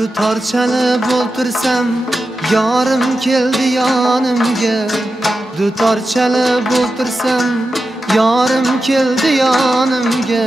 dutor chalib o'tirsam yorim keldi yonimga dutor chalib o'tirsam yorim keldi yonimga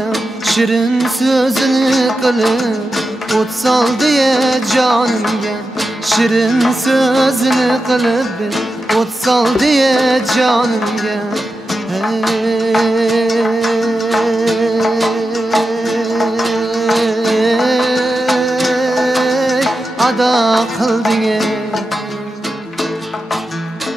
shirin so'zini qilib o't soldi jonimga shirin so'zini qilib o't soldi jonimga hey,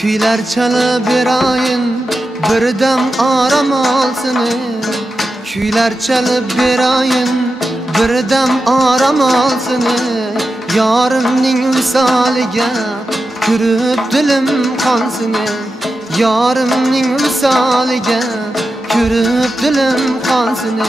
Kuylar chalib berayin birdam orom olsin Kuylar chalib berayin birdam orom olsin Yorimning visoliga kurib dilim qonsin Yorimning visoliga kurib dilim qonsin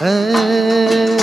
Ey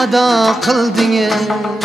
ado qilding ey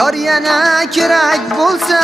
Yor yana kerak bo'lsa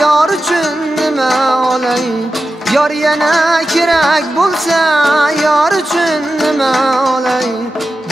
yor uchun nima olay Yor yana kerak bo'lsa yor uchun nima olay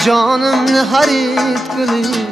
Jonimni xarid qiling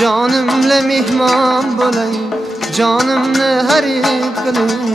jonimla mehmon bo'lay Jonimni xarid qiling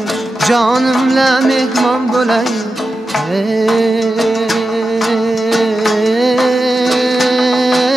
jonimla mehmon bo'lay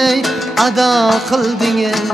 Ey ado qildingiz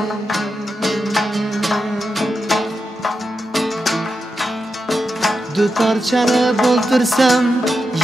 ey dutor chalib o'tirsam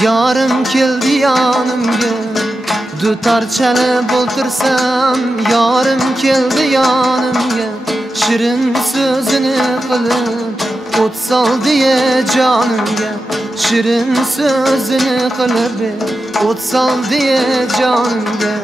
yorim keldi yonimga dutor chalib o'tirsam yorim keldi yonimga shirin so'zini qilib o't soldi jonimga shirin so'zini qilib o't soldi jonimga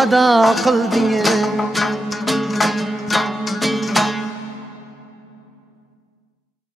ado qilding ey